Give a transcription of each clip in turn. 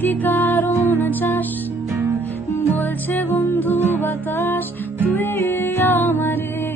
কি কারণ চাস বলছে বন্ধু বাতাস, তুই আমারে।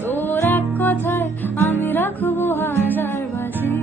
তোর এক কথায় আমি রাখব হাজার বাজি।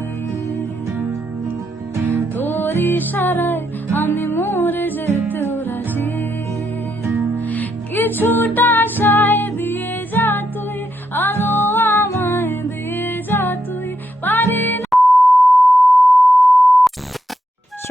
তোর ইশারায়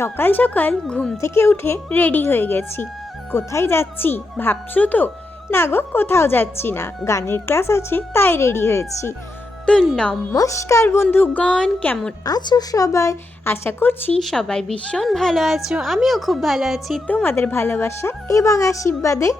সকাল সকাল ঘুম থেকে উঠে রেডি হয়ে গেছি। কোথায় যাচ্ছি? ভাবছ তো? না গো, কোথাও যাচ্ছি না। গানের ক্লাস আছে, তাই রেডি হয়েছি। তো নমস্কার বন্ধুগণ, কেমন আছো সবাই? আশা করছি সবাই ভীষণ ভালো আছো। আমিও খুব ভালো আছি। তোমাদের ভালোবাসা এবং আশীর্বাদে।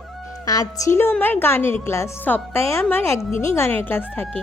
আজ ছিল আমার গানের ক্লাস। সপ্তাহে আমার একদিনই গানের ক্লাস থাকে।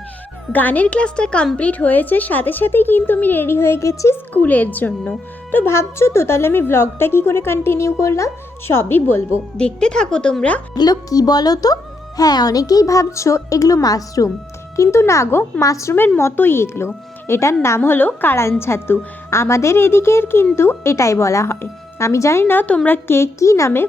গানের ক্লাসটা কমপ্লিট হয়েছে, সাথে সাথেই কিন্তু আমি রেডি হয়ে গেছি স্কুলের জন্য। তো ভাবছ তো, তাহলে আমি ব্লগটা কি করে কন্টিনিউ করলাম? সবই বলব। দেখতে থাকো তোমরা। এগুলো কি বলো তো? হ্যাঁ অনেকেই ভাবছ এগুলো মাশরুম। কিন্তু না গো, মাশরুমের মতোই এগুলো। এটার নাম হলো কারান ছাতু। আমাদের এদিকের কিন্তু এটাই বলা হয়। আমি জানি না তোমরা কে কী নামে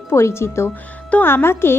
পরিচিত। তো আমাকে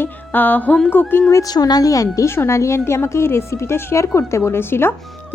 home cooking with Sonali aunty Sonali aunty আমাকে এই রেসিপিটা শেয়ার করতে বলেছিল।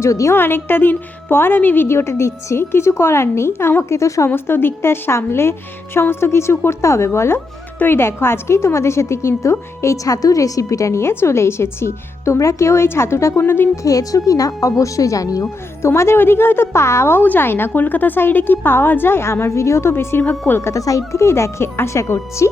যদিও অনেকটা দিন পর আমি ভিডিওটা দিচ্ছি, কিছু করার নেই, আমাকে তো সমস্ত দিকটা সামলে সমস্ত কিছু করতে হবে, বলো? তো এই দেখো, আজকেই তোমাদের সাথে কিন্তু এই ছাতুর রেসিপিটা নিয়ে চলে এসেছি। তোমরা কেউ এই ছাতুটা কোনো দিন খেয়েছো কি না, অবশ্যই জানিও। তোমাদের ওদিকে হয়তো পাওয়াও যায় না, কলকাতা সাইডে কি পাওয়া যায়? আমার ভিডিও তো বেশিরভাগ কলকাতা সাইড থেকেই দেখে, আশা করছি।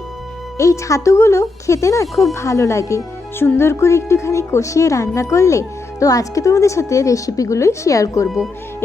এই ছাতুগুলো খেতে না খুব ভালো লাগে। সুন্দর করে একটুখানি কষিয়ে রান্না করলে তো আজকে তোমাদের সাথে রেসিপিগুলোই শেয়ার করব।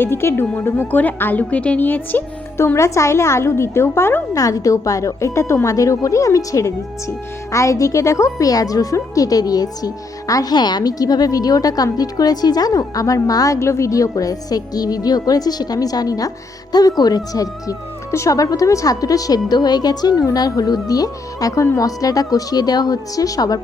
এদিকে ডুমো ডুমো করে আলু কেটে নিয়েছি। তোমরা চাইলে আলু দিতেও পারো, না দিতেও পারো। এটা তোমাদের ওপরেই আমি ছেড়ে দিচ্ছি। আর এদিকে দেখো পেঁয়াজ, রসুন কেটে দিয়েছি। আর হ্যাঁ আমি কীভাবে ভিডিওটা কমপ্লিট করেছি জানো? আমার মা এগুলো ভিডিও করেছে। কি ভিডিও করেছে সেটা আমি জানি না, তবে করেছে আর কি। তো সবার প্রথমে ছাতুটা সেদ্ধ হয়ে গেছে, নুন আর হলুদ দিয়ে। এখন মশলাটা কষিয়ে দেওয়া হচ্ছে। সবার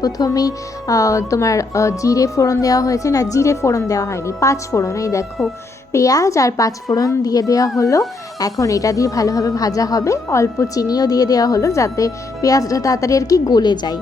প্রথমেই তোমার জিরে ফোড়ন দেওয়া হয়েছে। না, জিরে ফোড়ন দেওয়া হয়নি, পাঁচ ফোড়ন। এই দেখো, পেঁয়াজ আর পাঁচ ফোড়ন দিয়ে দেওয়া হলো। এখন এটা দিয়ে ভালোভাবে ভাজা হবে। অল্প চিনিও দিয়ে দেওয়া হলো যাতে পেঁয়াজটা তাড়াতাড়ি আর কি গলে যায়।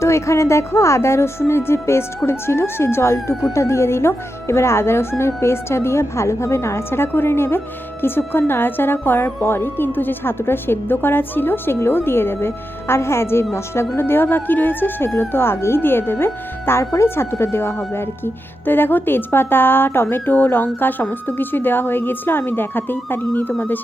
তো এখানে দেখো আদা রসুনের যে পেস্ট করেছিল সেই জলটুকুটা দিয়ে দিল। এবার আদা রসুনের পেস্টটা দিয়ে ভালোভাবে নাড়াচাড়া করে নেবে। কিছুক্ষণ নাড়াচাড়া করার পরই কিন্তু যে ছাতুটা সেদ্ধ করা ছিল, সেগুলোও দিয়ে দেবে। আর হ্যাঁ যে মশলাগুলো দেওয়া বাকি রয়েছে, সেগুলো তো আগেই দিয়ে দেবে। তারপরেই ছাতুটা দেওয়া হবে আর কি। তো দেখো তেজপাতা, টমেটো, লঙ্কা, সমস্ত কিছুই দেওয়া হয়ে গিয়েছিল। আমি দেখাতেই পারিনি তোমাদের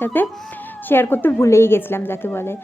সাথে। শেয়ার করতে ভুলেই গেছিলাম, যাকে বলে।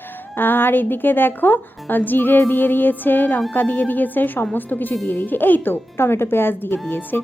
আর এদিকে দেখো জিরে দিয়ে দিয়েছে, লঙ্কা দিয়ে দিয়েছে, সমস্ত কিছু দিয়ে দিয়েছে। এই তো, টমেটো পেঁয়াজ দিয়ে দিয়েছে।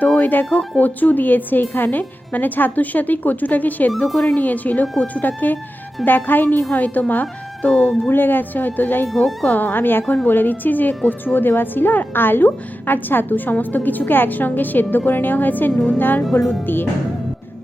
তো ওই দেখো, কচু দিয়েছে এখানে। মানে ছাতুর সাথেই কচুটাকে সেদ্ধ করে নিয়েছিল। কচুটাকে দেখায়নি হয়তো মা, তো ভুলে গেছে হয়তো। যাই হোক আমি এখন বলে দিচ্ছি যে কচুও দেওয়া ছিল, আর আলু আর ছাতু, সমস্ত কিছুকে একসঙ্গে সেদ্ধ করে নেওয়া হয়েছে নুন আর হলুদ দিয়ে।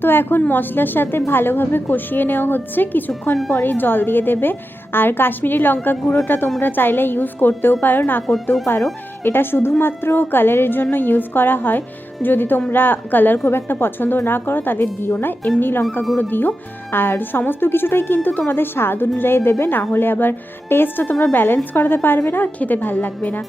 তো এখন মশলার সাথে ভালোভাবে কষিয়ে নেওয়া হচ্ছে। কিছুক্ষণ পরেই জল দিয়ে দেবে। আর কাশ্মীরি লঙ্কা গুঁড়োটা তোমরা চাইলে ইউজ করতেও পারো, না করতেও পারো। এটা শুধুমাত্র কালারের জন্য ইউজ করা হয়। যদি তোমরা কালার খুব একটা পছন্দ না করো, তাহলে দিও না। এমনি লঙ্কা গুঁড়ো দিও। আর সমস্ত কিছুটাই কিন্তু তোমাদের স্বাদ অনুযায়ী দেবে, না হলে আবার টেস্টটা তোমরা ব্যালেন্স করাতে পারবে না খেতে ভালো লাগবে না।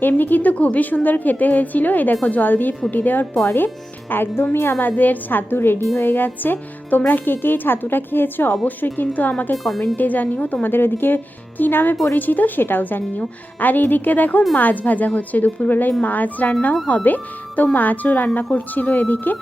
এমনি কিন্তু খুবই সুন্দর খেতে হয়েছিল। এই দেখো, জল দিয়ে ফুটিয়ে দেওয়ার পরে একদমই আমাদের ছাতু রেডি হয়ে গেছে। তোমরা কে কে ছাতুটা খেয়েছো, অবশ্যই কিন্তু আমাকে কমেন্টে জানিও। তোমাদের ওদিকে কী নামে পরিচিত সেটাও জানিও। আর এদিকে দেখো মাছ ভাজা হচ্ছে। দুপুরবেলায় মাছ রান্নাও হবে। তো মাছও রান্না করছিল এদিকে।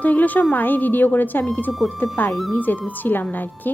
তো এগুলো সব মাই ভিডিও করেছে। আমি কিছু করতে পারিনি, যেহেতু ছিলাম না আর কি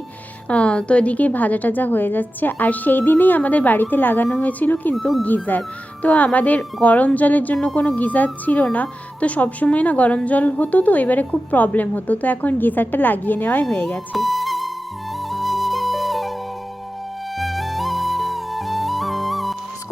তো এদিকে ভাজা টাজা হয়ে যাচ্ছে। আর সেই দিনেই আমাদের বাড়িতে লাগানো হয়েছিল কিন্তু গিজার। তো আমাদের গরম জলের জন্য কোনো গিজার ছিল না। তো সবসময় না গরম জল হতো তো, এবারে খুব প্রবলেম হতো। তো এখন গিজারটা লাগিয়ে নেওয়াই হয়ে গেছে।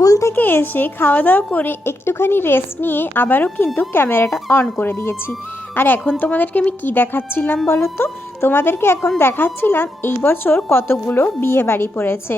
স্কুল থেকে এসে খাওয়া দাওয়া করে একটুখানি রেস্ট নিয়ে আবারও কিন্তু ক্যামেরাটা অন করে দিয়েছি। আর এখন তোমাদেরকে আমি কি দেখাচ্ছিলাম বলো তো তোমাদেরকে এখন দেখাচ্ছিলাম এই বছর কতগুলো বিয়ে বাড়ি পড়েছে।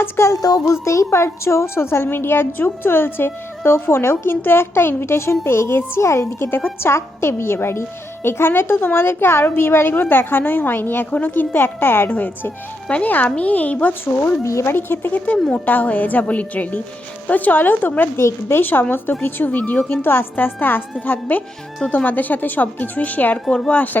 আজকাল তো বুঝতেই পারছ সোশ্যাল মিডিয়ার যুগ চলছে। তো ফোনেও কিন্তু একটা ইনভিটেশন পেয়ে গেছি, আর এদিকে দেখো চারটে বিয়ে বাড়ি। এখানে তো তোমাদেরকে আরও বিয়েবাড়িগুলো দেখানোই হয়নি এখনও কিন্তু একটা অ্যাড হয়েছে। মানে আমি এই বছর বিয়েবাড়ি খেতে খেতে মোটা হয়ে যাব লিটারেলি তো চলো তোমরা দেখবে সমস্ত কিছু ভিডিও কিন্তু আস্তে আস্তে আসতে থাকবে। তো তোমাদের সাথে সব কিছুই শেয়ার করব, আশা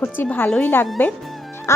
করছি ভালোই লাগবে।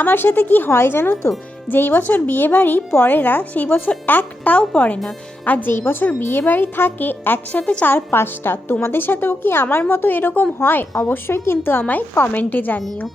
আমার সাথে কি হয় জানো তো? যেই বছর বিয়ে বাড়ি পড়ে না, সেই বছর একটাও পড়ে না। আর যেই বছর বিয়ে বাড়ি থাকে, একসাথে চার পাঁচটা। তোমাদের সাথেও কি আমার মতো এরকম হয়? অবশ্যই কিন্তু আমায় কমেন্টে জানিও।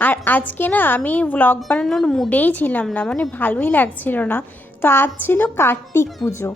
আর আজকে না, আমি ব্লগ বানানোর মুডেই ছিলাম না মানে ভালোই লাগছিল না। তো আজ ছিল কার্তিক পুজো।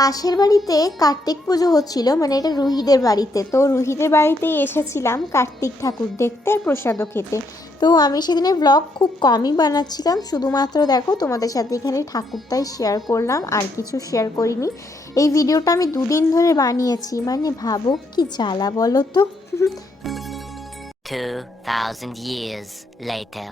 পাশের বাড়িতে কার্তিক পুজো হচ্ছিল মানে এটা রুহিদের বাড়িতে। তো রুহিদের বাড়িতেই এসেছিলাম কার্তিক ঠাকুর দেখতে আর প্রসাদও খেতে। তো আমি সেদিনের ব্লগ খুব কমই বানাচ্ছিলাম শুধুমাত্র দেখো তোমাদের সাথে এখানে ঠাকুরটাই শেয়ার করলাম আর কিছু শেয়ার করিনি। এই ভিডিওটা আমি দুদিন ধরে বানিয়েছি মানে ভাবো কি জ্বালা বলো তো। 2,000 years later.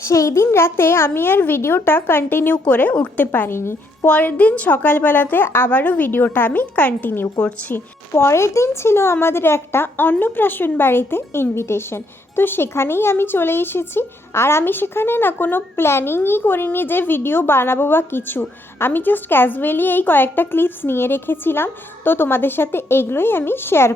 সেই দিন রাতে আমি আর ভিডিওটা কন্টিনিউ করে উঠতে পারিনি। পরের দিন সকালবেলাতে আবারও ভিডিওটা আমি কন্টিনিউ করছি। পরের দিন ছিল আমাদের একটা অন্নপ্রাশন বাড়িতে ইনভিটেশন তো সেখানেই আমি চলে এসেছি। আর আমি সেখানে না কোনো প্ল্যানিংই করিনি যে ভিডিও বানাবো বা কিছু। আমি জাস্ট ক্যাজুয়ালি এই কয়েকটা ক্লিপস নিয়ে রেখেছিলাম। তো তোমাদের সাথে এগুলোই আমি শেয়ার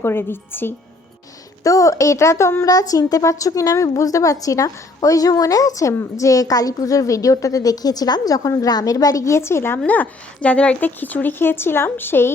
করে দিচ্ছি। তো এটা তোমরা চিনতে পারছ কিনা আমি বুঝতে পারছি না। ওই যে মনে আছে যে কালী পুজোর ভিডিওটাতে দেখিয়েছিলাম, যখন গ্রামের বাড়ি গিয়েছিলাম না, যাদের বাড়িতে খিচুড়ি খেয়েছিলাম, সেই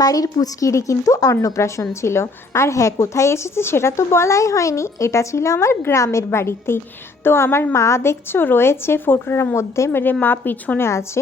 বাড়ির পুচকিরি কিন্তু অন্নপ্রাশন ছিল। আর হ্যাঁ কোথায় এসেছে সেটা তো বলাই হয়নি, এটা ছিল আমার গ্রামের বাড়িতেই। তো আমার মা দেখছ রয়েছে ফটোটার মধ্যে মানে মা পিছনে আছে।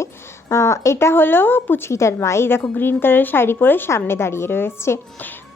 এটা হলো পুচকিটার মা, এই দেখো গ্রিন কালারের শাড়ি পরে সামনে দাঁড়িয়ে রয়েছে।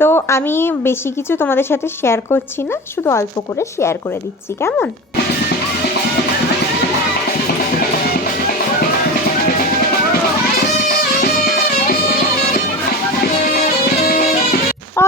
তো আমি বেশি কিছু তোমাদের সাথে শেয়ার করছি না, শুধু অল্প করে শেয়ার করে দিচ্ছি, কেমন?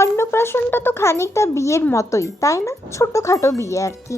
অন্নপ্রাশনটা তো খানিকটা বিয়ের মতোই, তাই না? ছোটোখাটো বিয়ে আর কি।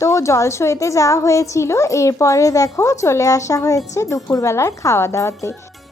তো জলসইতে যাওয়া হয়েছিল, এরপরে দেখো চলে আসা হয়েছে দুপুরবেলার খাওয়া দাওয়াতে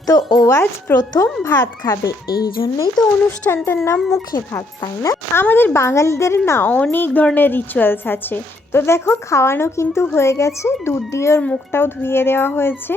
তো ও আজ প্রথম ভাত খাবে। এই জন্যই তো অনুষ্ঠানটার নাম মুখে ভাত, তাই না? আমাদের বাঙালিদের না অনেক ধরনের রিচুয়ালস আছে। তো দেখো, খাওয়ানো কিন্তু হয়ে গেছে। দুধ দিয়ে ওর মুখটাও ধুয়ে দেওয়া হয়েছে।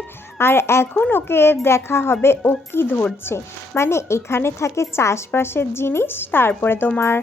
আর এখন ওকে দেখা হবে ও কি ধরছে। মানে এখানে থাকে চাষবাসের জিনিস, তারপরে তোমার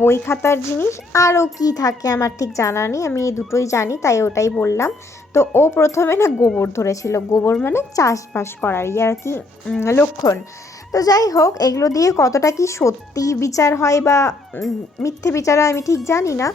বই খাতার জিনিস, আরও কি থাকে আমার ঠিক জানা নেই, আমি এই দুটোই জানি, তাই ওটাই বললাম। তো ও প্রথমে না গোবর ধরেছিল, গোবর মানে চাষবাস করারই আর কি লক্ষণ। তো যাই হোক, এগুলো দিয়ে কতটা কি সত্যি বিচার হয় বা মিথ্যে বিচার আমি ঠিক জানি না,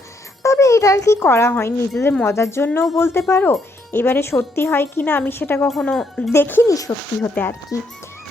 তবে এটা আর কি করা হয়, নিজেদের মজার জন্যও বলতে পারো, এবারে সত্যি হয় কি না আমি সেটা কখনো দেখিনি সত্যি হতে আর কি।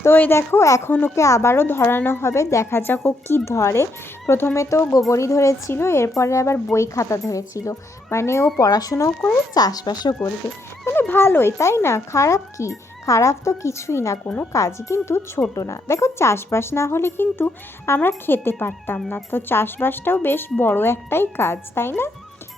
তো এই দেখো এখন ওকে আবারও ধরানো হবে। দেখা যাক ও কী ধরে। প্রথমে তো গোবরই ধরেছিল এরপরে আবার বই খাতা ধরেছিল। মানে ও পড়াশোনাও করে চাষবাসও করবে। মানে ভালোই তাই না? খারাপ কি? খারাপ তো কিছুই না কোনো কাজ কিন্তু ছোট না। দেখো চাষবাস না হলে কিন্তু আমরা খেতে পারতাম না। তো চাষবাসটাও বেশ বড় একটাই কাজ তাই না?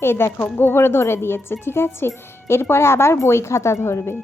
এই দেখো গোবর ধরে দিয়েছে ঠিক আছে? এরপরে আবার বই খাতা ধরবে।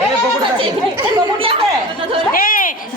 এ,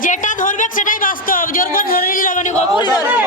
যেটা ধরবে সেটাই বাস্তব। জোর করে ধরে দিলে মানে গোপুরি ধরবে।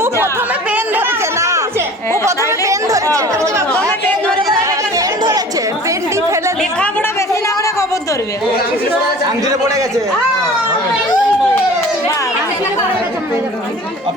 ও প্রথমে পেন ধরেছে না। ও প্রথমে পেন ধরেছে প্রথমে পেন ধরেছে পেন ধরেছে। পেনটি ফেলে লেখাপড়া বেশি না হলে গোবর ধরবে। আঙ্গুলে পড়ে গেছে।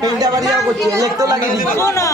পেনটা করছে শোনো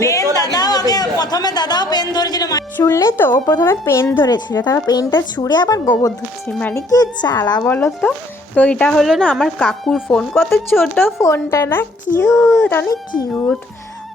পেন দাদাও আগে প্রথমে দাদাও পেন ধরেছিল শুনলে তো প্রথমে পেন ধরেছিল, তারপর পেনটা ছুঁড়ে আবার গোবর ধরছে। মানে কি চালা বলো তো? তো এটা হলো না আমার কাকুর ফোন। কত ছোট ফোনটা না? কিউট, অনেক কিউট।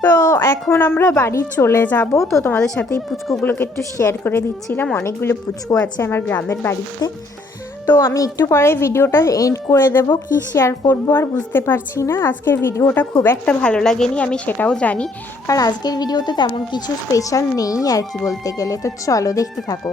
তো এখন আমরা বাড়ি চলে যাব। তো তোমাদের সাথে এই পুচকুগুলোকে একটু শেয়ার করে দিচ্ছিলাম। অনেকগুলো পুচকু আছে আমার গ্রামের বাড়িতে। তো আমি একটু পরে ভিডিওটা এন্ড করে দেব। কি শেয়ার করব আর বুঝতে পারছি না। আজকের ভিডিওটা খুব একটা ভালো লাগেনি, আমি সেটাও জানি। কারণ আজকের ভিডিওতে তেমন কিছু স্পেশাল নেই আর কি বলতে গেলে। তো চলো দেখতে থাকো।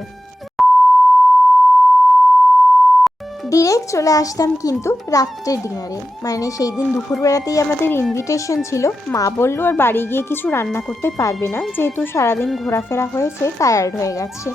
ডিরেক্ট চলে আসতাম কিন্তু রাত্রের ডিনারে মানে সেই দিন দুপুরবেলাতেই আমাদের ইনভিটেশন ছিল। মা বলল, আর বাড়ি গিয়ে কিছু রান্না করতে পারবে না। যেহেতু সারাদিন ঘোরাফেরা হয়েছে টায়ার্ড হয়ে গেছে।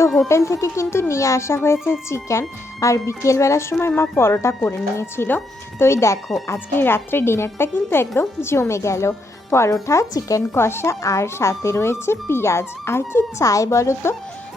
তো হোটেল থেকে কিন্তু নিয়ে আসা হয়েছে চিকেন আর বিকেলবেলার সময় মা পরোটা করে নিয়েছিল। তো এই দেখো, আজকে রাত্রে ডিনারটা কিন্তু একদম জমে গেল। পরোটা, চিকেন কষা আর সাথে রয়েছে পেঁয়াজ। আর কি চাই বলো তো?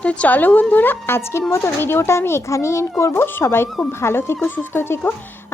তো চলো বন্ধুরা, আজকের মতো ভিডিওটা আমি এখানেই এন্ড করব। সবাই খুব ভালো থেকো, সুস্থ থেকো।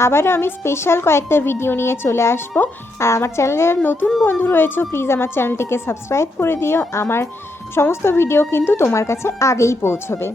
আবারও আমি স্পেশাল কয়েকটা ভিডিও নিয়ে চলে আসব। আর আমার চ্যানেলের নতুন বন্ধু রয়েছে প্লিজ আমার চ্যানেলটিকে সাবস্ক্রাইব করে দিও। আমার সমস্ত ভিডিও কিন্তু তোমার কাছে আগেই পৌঁছবে।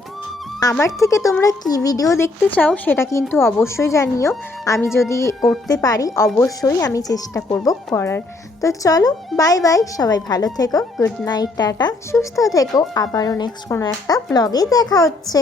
আমার থেকে তোমরা কি ভিডিও দেখতে চাও সেটা কিন্তু অবশ্যই জানিও। আমি যদি করতে পারি, অবশ্যই আমি চেষ্টা করব করার। তো চলো বাই বাই সবাই ভালো থেকো গুড নাইট টাটা, সুস্থ থেকো। আবারও নেক্সট কোনো একটা ব্লগেই দেখা হচ্ছে।